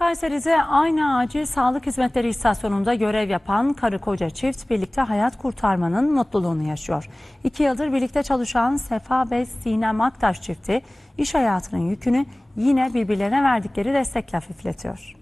Kayseri'de aynı acil sağlık hizmetleri istasyonunda görev yapan karı koca çift birlikte hayat kurtarmanın mutluluğunu yaşıyor. İki yıldır birlikte çalışan Sefa ve Sinem Aktaş çifti iş hayatının yükünü yine birbirlerine verdikleri destekle hafifletiyor.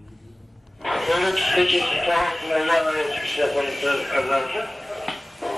Peki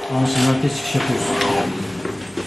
tamam şimdi herkes çıkış yapıyorsun.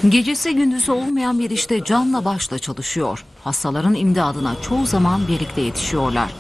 Gecesi gündüzü olmayan bir işte canla başla çalışıyor. Hastaların imdadına çoğu zaman birlikte yetişiyorlar.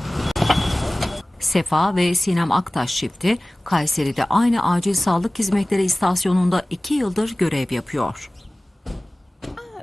Sefa ve Sinem Aktaş çifti Kayseri'de aynı acil sağlık hizmetleri istasyonunda iki yıldır görev yapıyor.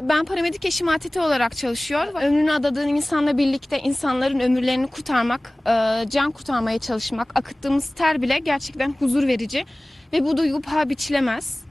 Ben paramedik eşim ATT olarak çalışıyor. Ömrünü adadığın insanla birlikte insanların ömürlerini kurtarmak, e, can kurtarmaya çalışmak, akıttığımız ter bile gerçekten huzur verici ve bu duygu paha biçilemez.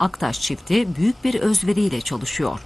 Aktaş çifti büyük bir özveriyle çalışıyor.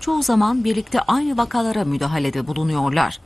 Çoğu zaman birlikte aynı vakalara müdahalede bulunuyorlar.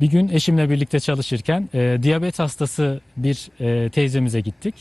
Bir gün eşimle birlikte çalışırken e, diyabet hastası bir e, teyzemize gittik.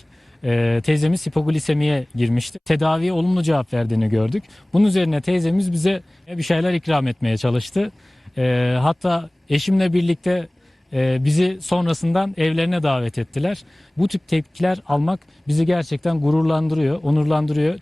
E, teyzemiz hipoglisemiye girmişti. Tedaviye olumlu cevap verdiğini gördük. Bunun üzerine teyzemiz bize bir şeyler ikram etmeye çalıştı. E, hatta eşimle birlikte e, bizi sonrasından evlerine davet ettiler. Bu tip tepkiler almak bizi gerçekten gururlandırıyor, onurlandırıyor.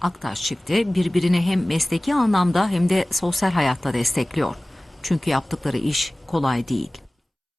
Aktaş çifti birbirini hem mesleki anlamda hem de sosyal hayatta destekliyor. Çünkü yaptıkları iş kolay değil.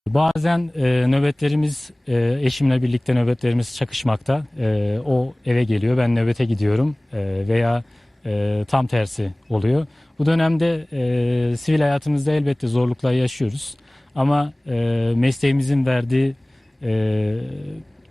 Bazen e, nöbetlerimiz e, eşimle birlikte nöbetlerimiz çakışmakta. E, o eve geliyor, ben nöbete gidiyorum E, veya e, tam tersi oluyor. Bu dönemde e, sivil hayatımızda elbette zorluklar yaşıyoruz. Ama e, mesleğimizin verdiği e,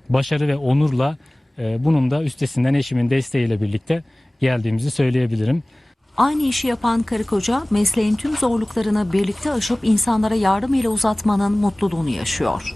başarı ve onurla bunun da üstesinden eşimin desteğiyle birlikte geldiğimizi söyleyebilirim. Aynı işi yapan karı koca mesleğin tüm zorluklarını birlikte aşıp insanlara yardım ile uzatmanın mutluluğunu yaşıyor.